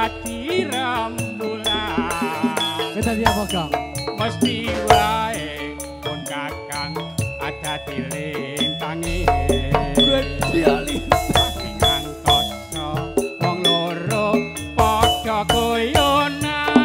dadi rembulan. Kita apa gong? Mesti wae pun kakang ada dilintangi. Padha koyonan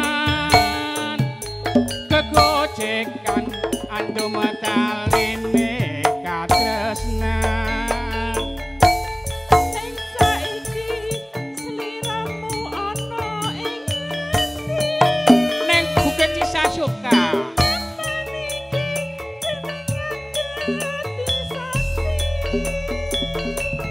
Cekan andu taline katresnan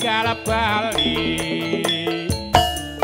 enggal bali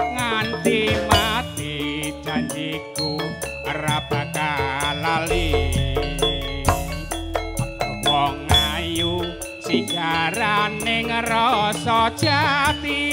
nganti mati janjiku ora bakal lali wong ayu sigaraning rasa jati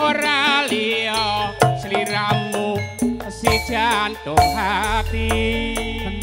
ora liya sliramu si jantung hati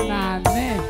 Tenane.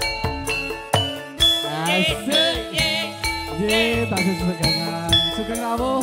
Asik. Nggih, tasih sepegangan. Sugeng rawuh.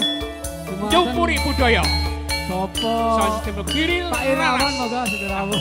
Cumpuri budaya. Sopo? Saya sistem. Pak Irawan monggo sugeng rawuh.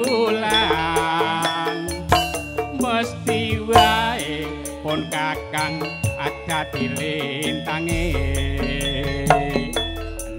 Rembulan mesti wae pun kakang ada dilintangi.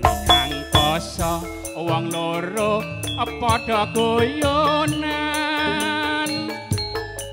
Nang koso wong loro padha goyonan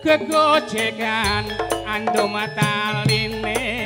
kegojekan andum taline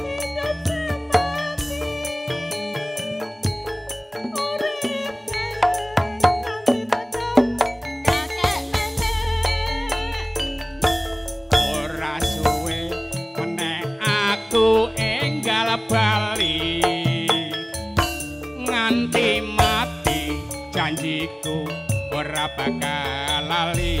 janjiku ora bakal lali.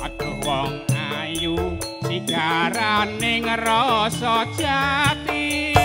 Aduh wong ayu sigaraning rasa jati.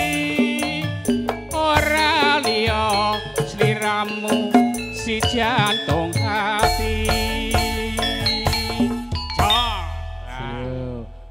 Ora liya sliramu si jantung hati.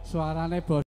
Suarane bos